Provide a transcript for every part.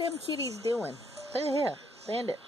are them kitties doing? Look at here, Bandit.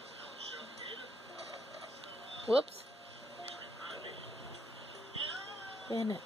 Whoops. Bandit.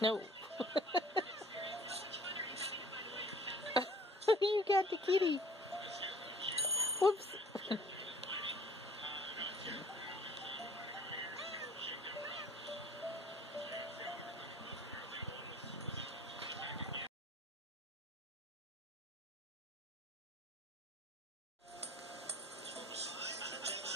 No. you got the kitty. Whoops.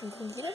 그럼 군?